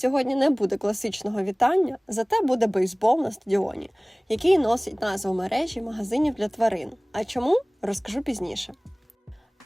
Сьогодні не буде класичного вітання, зате буде бейсбол на стадіоні, який носить назву мережі магазинів для тварин. А чому розкажу пізніше.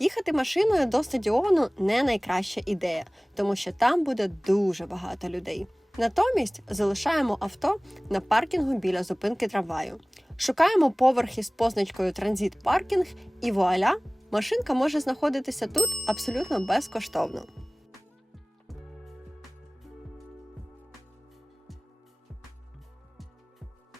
Їхати машиною до стадіону не найкраща ідея, тому що там буде дуже багато людей. Натомість залишаємо авто на паркінгу біля зупинки трамваю. Шукаємо поверхи з позначкою Транзит паркінг і вуаля, машинка може знаходитися тут абсолютно безкоштовно.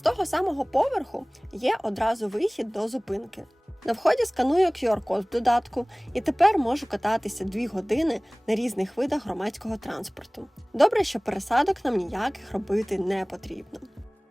З того самого поверху є одразу вихід до зупинки. На вході сканую QR-код в додатку, і тепер можу кататися дві години на різних видах громадського транспорту. Добре, що пересадок нам ніяких робити не потрібно.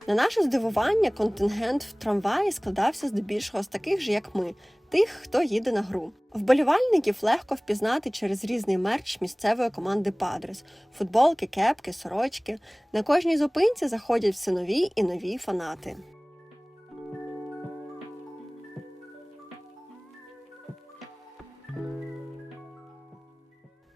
На наше здивування, контингент в трамваї складався здебільшого з таких же, як ми, тих, хто їде на гру. Вболівальників легко впізнати через різний мерч місцевої команди Падрес: футболки, кепки, сорочки. На кожній зупинці заходять все нові і нові фанати.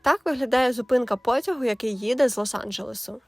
Так виглядає зупинка потягу, який їде з Лос-Анджелесу.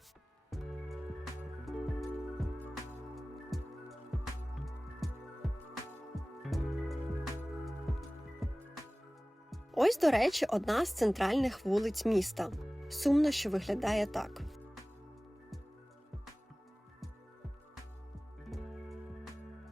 Ось, до речі, одна з центральних вулиць міста. Сумно, що виглядає так.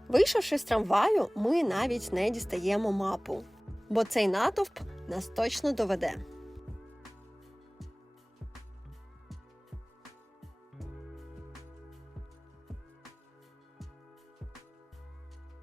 Вийшовши з трамваю, ми навіть не дістаємо мапу, бо цей натовп нас точно доведе.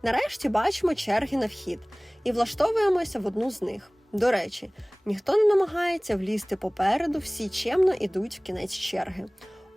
Нарешті бачимо черги на вхід і влаштовуємося в одну з них. До речі, ніхто не намагається влізти попереду, всі чемно ідуть в кінець черги.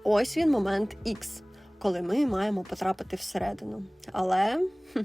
Ось він момент X, коли ми маємо потрапити всередину. Але хм,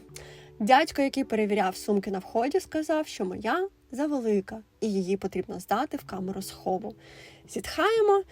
дядько, який перевіряв сумки на вході, сказав, що моя завелика, і її потрібно здати в камеру схову. Зітхаємо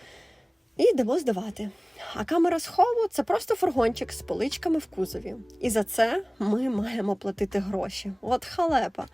і йдемо здавати. А камера схову це просто фургончик з поличками в кузові. І за це ми маємо платити гроші. От халепа.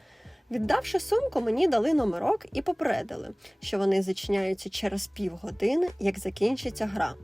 Віддавши сумку, мені дали номерок і попередили, що вони зачиняються через півгодини, як закінчиться гра.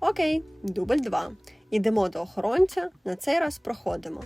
Окей, дубль 2. Ідемо до охоронця, на цей раз проходимо.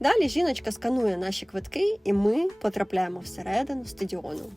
Далі жіночка сканує наші квитки, і ми потрапляємо всередину стадіону.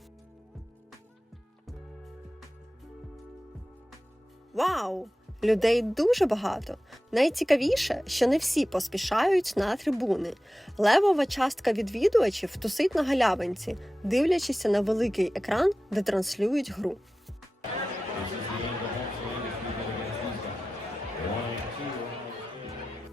Вау! Людей дуже багато. Найцікавіше, що не всі поспішають на трибуни. Левова частка відвідувачів тусить на галявинці, дивлячися на великий екран, де транслюють гру.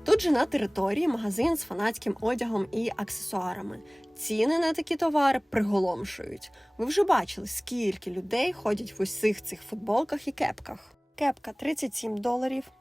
Тут же на території магазин з фанатським одягом і аксесуарами. Ціни на такі товари приголомшують. Ви вже бачили, скільки людей ходять в усіх цих футболках і кепках. Кепка 37 доларів.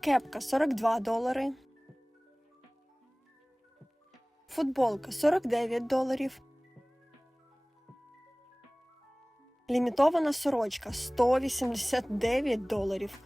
Кепка 42 долари. Футболка 49 доларів. Лімітована сорочка 189 доларів.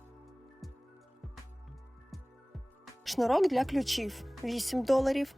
Шнурок для ключів 8 доларів.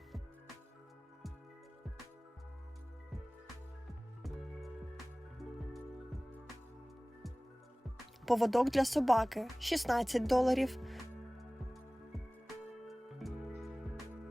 Поводок для собаки 16 доларів.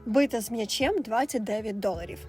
Бита з м'ячем 29 доларів.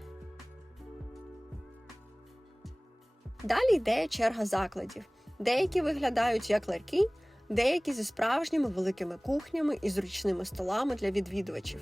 Далі йде черга закладів. Деякі виглядають як ларьки, деякі зі справжніми великими кухнями і зручними столами для відвідувачів.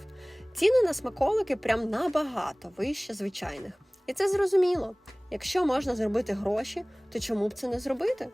Ціни на смаколики прям набагато вище звичайних. І це зрозуміло. Якщо можна зробити гроші, то чому б це не зробити?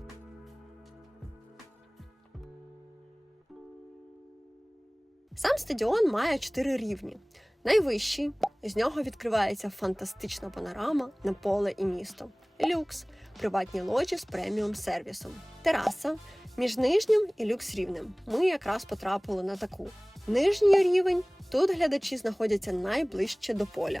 Сам стадіон має чотири рівні. Найвищий з нього відкривається фантастична панорама на поле і місто. Люкс приватні ложі з преміум сервісом. Тераса між нижнім і люкс рівнем. Ми якраз потрапили на таку. Нижній рівень тут глядачі знаходяться найближче до поля.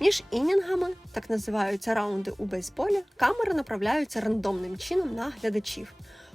Між інінгами, так називаються раунди у бейсболі, камери направляються рандомним чином на глядачів.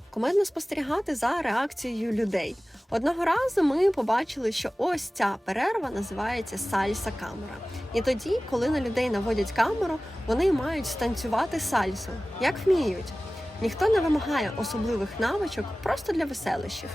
Кумедно спостерігати за реакцією людей. Одного разу ми побачили, що ось ця перерва називається сальса камера. І тоді, коли на людей наводять камеру, вони мають станцювати сальсу, як вміють. Ніхто не вимагає особливих навичок просто для веселищів.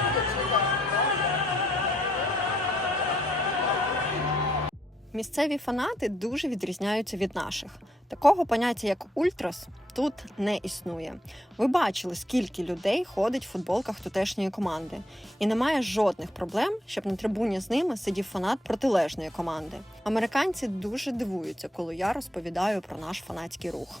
Місцеві фанати дуже відрізняються від наших. Такого поняття, як ультрас, тут не існує. Ви бачили, скільки людей ходить в футболках тутешньої команди, і немає жодних проблем, щоб на трибуні з ними сидів фанат протилежної команди. Американці дуже дивуються, коли я розповідаю про наш фанатський рух.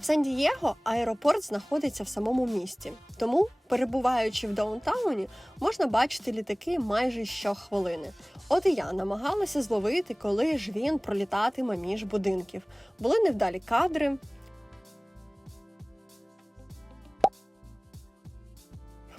В Сан-Дієго аеропорт знаходиться в самому місті, тому, перебуваючи в даунтауні, можна бачити літаки майже щохвилини. От і я намагалася зловити, коли ж він пролітатиме між будинків. Були невдалі кадри.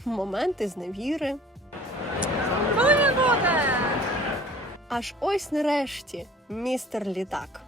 Моменти зневіри. Аж ось нарешті містер літак.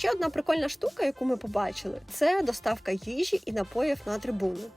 Ще одна прикольна штука, яку ми побачили, це доставка їжі і напоїв на трибуну.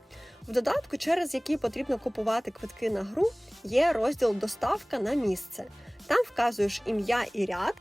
В додатку, через який потрібно купувати квитки на гру, є розділ Доставка на місце. Там вказуєш ім'я і ряд,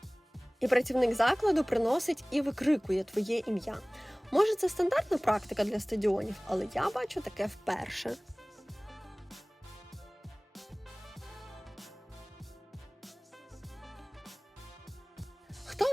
і працівник закладу приносить і викрикує твоє ім'я. Може, це стандартна практика для стадіонів, але я бачу таке вперше.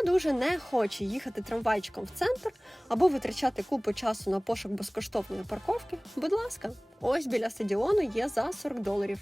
Дуже не хоче їхати трамвайчиком в центр або витрачати купу часу на пошук безкоштовної парковки, будь ласка, ось біля стадіону є за 40 доларів.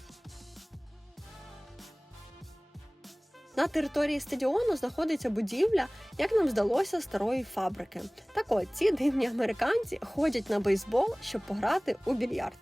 На території стадіону знаходиться будівля, як нам здалося, старої фабрики. Так от ці дивні американці ходять на бейсбол, щоб пограти у більярд.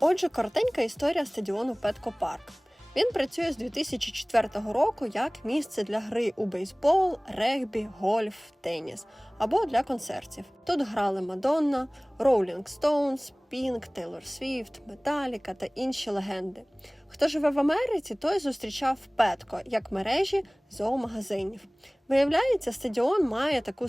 Отже, коротенька історія стадіону Петко Парк. Він працює з 2004 року як місце для гри у бейсбол, регбі, гольф, теніс або для концертів. Тут грали Мадонна, Rolling Stones, Pink, Тейлор Свіфт, Металіка та інші легенди. Хто живе в Америці, той зустрічав Петко як мережі зоомагазинів. Виявляється, стадіон має таку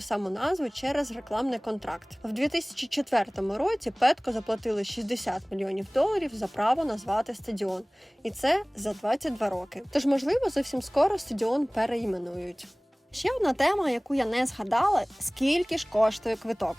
саму назву через рекламний контракт. В 2004 році Петко заплатили 60 мільйонів доларів за право назвати стадіон, і це за 22 роки. Тож, можливо, зовсім скоро стадіон переіменують. Ще одна тема, яку я не згадала: скільки ж коштує квиток.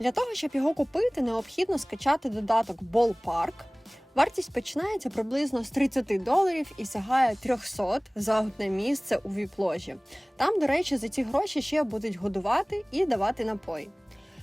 Для того, щоб його купити, необхідно скачати додаток Ballpark. Вартість починається приблизно з 30 доларів і сягає 300 за одне місце у віп-ложі. Там, до речі, за ці гроші ще будуть годувати і давати напої.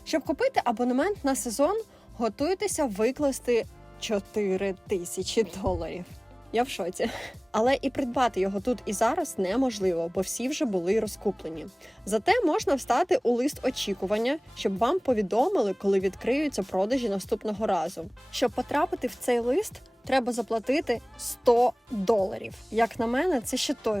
Щоб купити абонемент на сезон, готуйтеся викласти 4 тисячі доларів. Я в шоці. Але і придбати його тут і зараз неможливо, бо всі вже були розкуплені. Зате можна встати у лист очікування, щоб вам повідомили, коли відкриються продажі наступного разу. Щоб потрапити в цей лист, треба заплатити 100 доларів. Як на мене, це ще той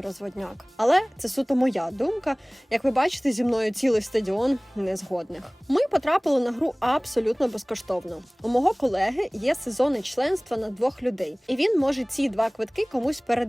розводняк. Але це суто моя думка. Як ви бачите, зі мною цілий стадіон незгодних. Ми потрапили на гру абсолютно безкоштовно. У мого колеги є сезонне членство на двох людей, і він може ці два квитки комусь передати.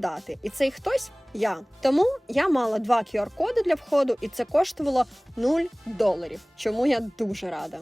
І цей хтось я. Тому я мала два QR-коди для входу, і це коштувало 0 доларів. Чому я дуже рада.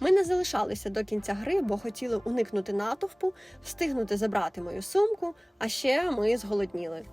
Ми не залишалися до кінця гри, бо хотіли уникнути натовпу, встигнути забрати мою сумку, а ще ми зголодніли.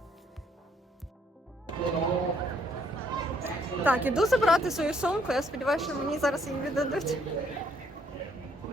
Так, іду забрати свою сумку. Я сподіваюся, що мені зараз її віддадуть.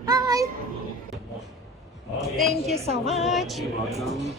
Hi! Thank you so much. Cool.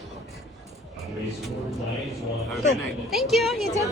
Thank you, you too.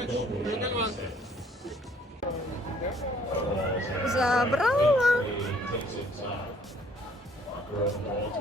Забрала.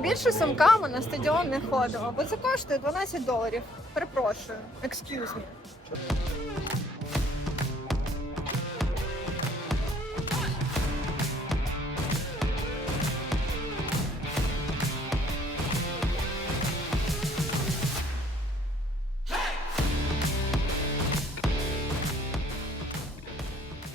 Більше сумками на стадіон не ходимо, бо це коштує 12 доларів. Перепрошую. Excuse me.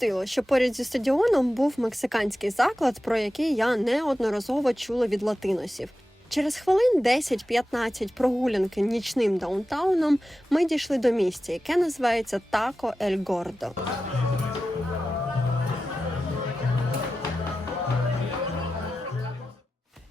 Пощастило, що поряд зі стадіоном був мексиканський заклад, про який я неодноразово чула від латиносів. Через хвилин 10-15 прогулянки нічним даунтауном ми дійшли до місця, яке називається Тако Ель Гордо.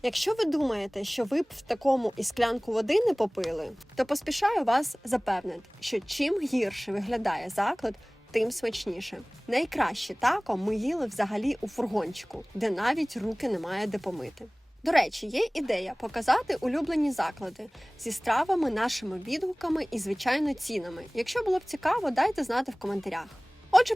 Якщо ви думаєте, що ви б в такому і склянку води не попили, то поспішаю вас запевнити, що чим гірше виглядає заклад, тим смачніше. Найкраще тако ми їли взагалі у фургончику, де навіть руки немає де помити. До речі, є ідея показати улюблені заклади зі стравами, нашими відгуками і, звичайно, цінами. Якщо було б цікаво, дайте знати в коментарях. Отже,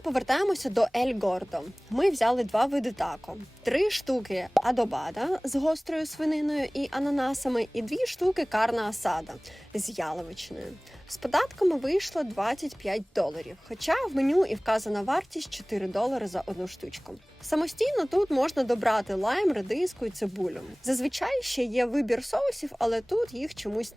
повертаємося до Ель Гордо. Ми взяли два види тако: три штуки адобада з гострою свининою і ананасами, і дві штуки карна асада з яловичиною. З податками вийшло 25 доларів, хоча в меню і вказана вартість 4 долари за одну штучку. Самостійно тут можна добрати лайм, редиску і цибулю. Зазвичай ще є вибір соусів, але тут їх чомусь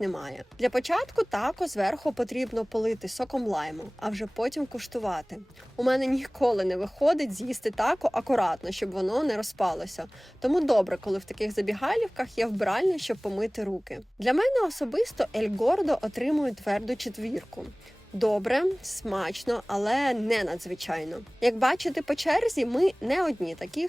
немає. Для початку тако зверху потрібно полити соком лайму, а вже потім куштувати. У мене ніколи не виходить з'їсти тако акуратно, щоб воно не розпалося. Тому добре, коли в таких забігалівках є вбиральня, щоб помити руки. Для мене особисто Ель Гордо отримує тверду четвірку. Добре, смачно, але не надзвичайно. Як бачите, по черзі ми не одні такі,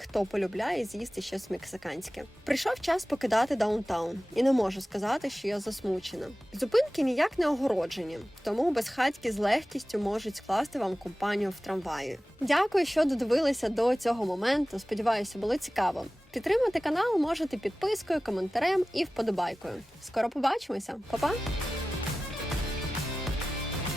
хто полюбляє з'їсти щось мексиканське. Прийшов час покидати даунтаун, і не можу сказати, що я засмучена. Зупинки ніяк не огороджені, тому безхатьки з легкістю можуть скласти вам компанію в трамваї. Дякую, що додивилися до цього моменту. Сподіваюся, було цікаво. Підтримати канал можете підпискою, коментарем і вподобайкою. Скоро побачимося, Па-па!